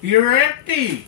You're empty.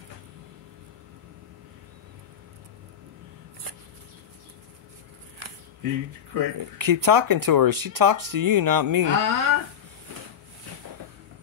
Keep talking to her. She talks to you, not me. Huh?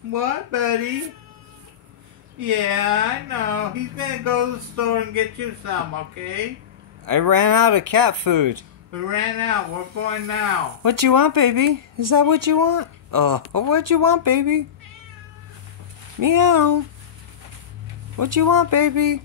What, buddy? Yeah, I know. He's gonna go to the store and get you some, okay? I ran out of cat food. We ran out. We're going now. What you want, baby? Is that what you want? Oh, what you want, baby? Meow. What you want, baby?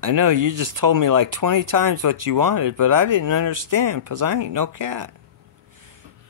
I know you just told me like 20 times what you wanted, but I didn't understand because I ain't no cat.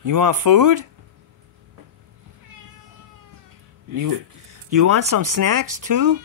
You want food? You you want some snacks too?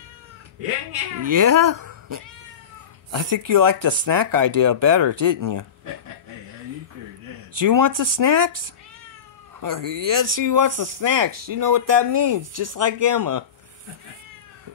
Yeah. Yeah? I think you liked the snack idea better, didn't you? yeah, you sure did. Do you want the snacks? Yes, she wants the snacks. You know what that means, just like Emma.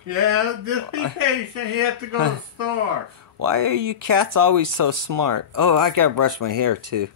Yeah, just be patient. You have to go to the store. Why are you cats always so smart? Oh, I gotta brush my hair too.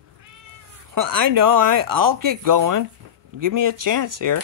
I know. I I'll get going. Give me a chance here.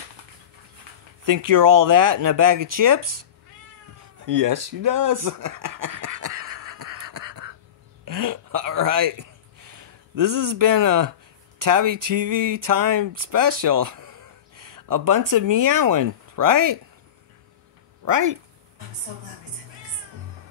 Think you're all that in a bag of chips? Yes, she does. all right. This has been a Tabby TV time special. A bunch of meowing, right? Right? I'm so glad we did this.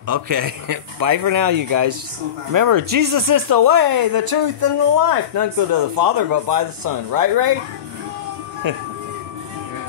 Okay, bye for now, you guys. Remember, Jesus is the way, the truth, and the life. None go to the Father but by the Son. Right, Ray?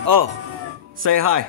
oh, say hi.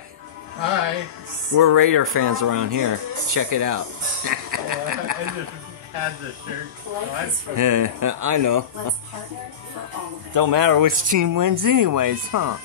Hi. We're Raider fans around here. Check it out. Oh, I just had the shirt. Life oh, is for Yeah, I know. Let's partner for all of it. Don't matter which team wins, anyways, huh?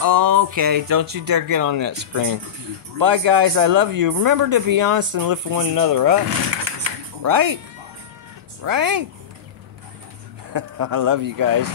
Okay, don't you dare get on that screen. Bye, guys. I love you. Remember to be honest and lift one another up. Right? Right? I love you guys.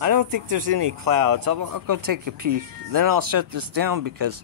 I don't think there's any clouds. I'll, I'll go take a peek. Then I'll shut this down because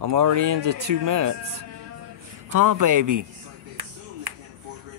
I'm already into two minutes. Huh, baby?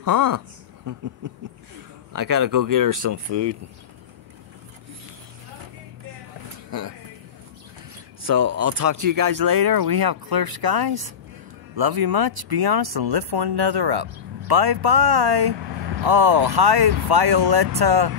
Huh? I gotta go get her some food. So I'll talk to you guys later. We have clear skies. Love you much. Be honest and lift one another up. Bye bye. Oh, hi Violetta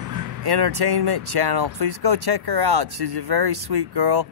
Entertainment Channel. Please go check her out. She's a very sweet girl,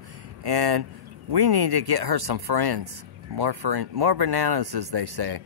and we need to get her some friends. More friend, more bananas, as they say.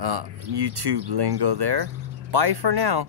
Uh, YouTube lingo there. Bye for now.